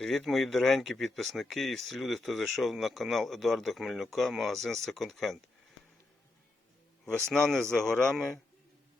Привіт, мої дорогенькі підписники і всі люди, хто зайшов на канал Едуарда Хмельнюка, магазин Second Hand. Весна не за горами,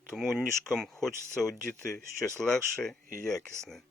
тому ніжкам хочеться одіти щось легше і якісне.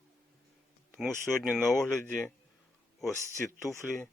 Тому сьогодні на огляді ось ці туфлі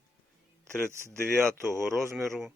39 розміру.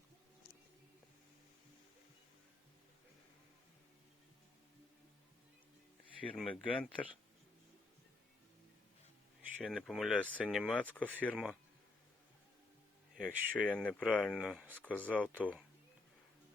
Фірми Гентер. Якщо я не помиляюсь, це німецька фірма. Якщо я неправильно сказав, то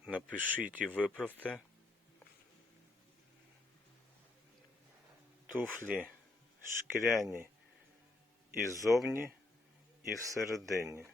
напишіть і виправте. Туфлі шкіряні і зовні, і всередині.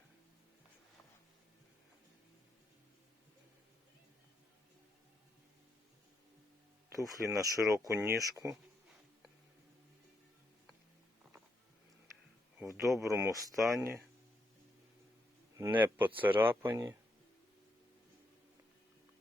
Туфлі на широку ніжку. В доброму стані, не поцарапані,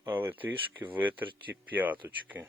але трішки витерті п'яточки.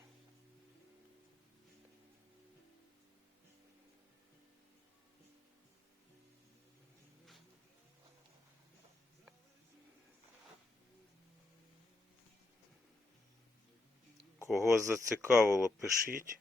Кого зацікавило, пишіть.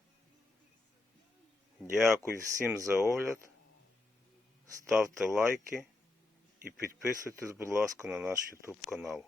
Дякую всім за огляд. Ставте лайки і підписуйтесь, будь ласка, на наш YouTube канал.